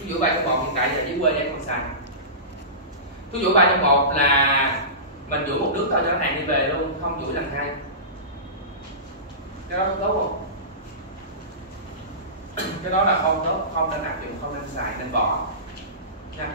thuốc duỗi ba trong một hiện tại giờ dưới quê em còn xài thuốc duỗi ba trong một là mình duỗi một nước thôi cho nó hàng đi về luôn không duỗi lần hai. Cái đó tốt không? Cái đó là không tốt không nên áp dụng không nên xài nên bỏ. Nha.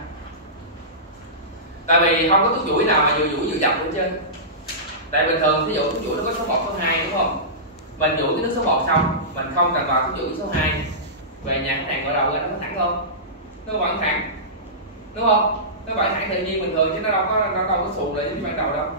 Tại vì không có thuốc chuỗi nào mà vừa duỗi vừa dập hết trơn tại bình thường ví dụ thuốc chuỗi nó có số 1, số 2 đúng không? Mình duỗi cái nước số 1 xong mình không cần vào thuốc chuỗi số 2 về nhà khách hàng gọi đầu ra nó thẳng không nó vẫn thẳng. Đúng không? Nó vẫn thẳng tự nhiên bình thường chứ nó đâu có nó đâu có sụn lại như ban đầu đâu.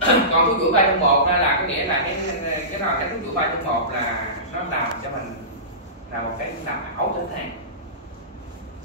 Còn thuốc duỗi ba trong một là có nghĩa là cái cái nào cái thuốc duỗi ba trong một là nó làm cho mình là một cái làm ảo cho hàng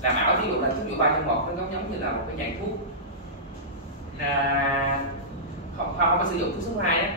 làm ảo ví dụ là thuốc duỗi ba trong một nó giống giống như là một cái dạng thuốc là không không, không có sử dụng thuốc số 2 á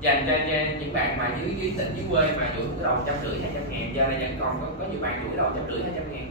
dành cho, những bạn mà dưới dưới tỉnh dưới quê mà duỗi cái đầu trăm rưỡi hai trăm ngàn giờ này vẫn còn có, có nhiều bạn duỗi đầu trăm rưỡi hai trăm ngàn.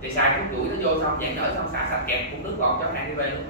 Thì xài thuốc duỗi nó vô xong dàn nở xong xả sạch kẹp cũng nước bọt cho hàng đi về luôn.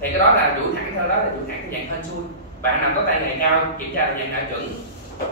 Thì cái đó là duỗi thẳng theo đó là duỗi thẳng cái dạng hên xui. Bạn nào có tay nghề cao kiểm tra là dàn nợ chuẩn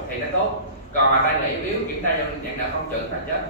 thì nó tốt. Còn mà tay nghề yếu yếu kiểm tra cho dàn nợ không chuẩn là chết.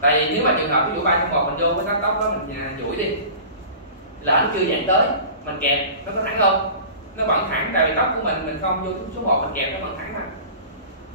Tại vì nếu mà trường hợp ví dụ ba trong một mình vô cái tóc đó mình à, đi là nó chưa dàn tới mình kẹp, nó có thẳng không? Nó vẫn thẳng tại vì tóc của mình mình không vô thuốc số 1 mình kẹp nó vẫn thẳng mà.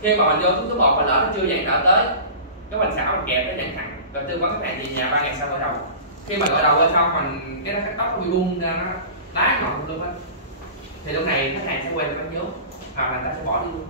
Khi mà mình vô thuốc số 1 mà lỡ nó chưa dàn nợ tới, cái mình xảo mình kẹp nó dàn thẳng. Rồi tư vấn khách hàng về nhà ba ngày sau gọi đầu. Khi mà gọi đầu lên xong mình, cái tóc nó bị bung ra, nó đá ngọn luôn á. Thì lúc này khách hàng sẽ quên cái nhớ hoặc là người ta sẽ bỏ đi luôn.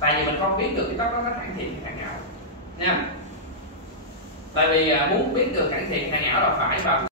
Tại vì mình không biết được cái tóc đó nó thẳng thiện hay thẳng ảo. Nha. Tại vì à, muốn biết được thẳng thiện thằng ảo là phải vào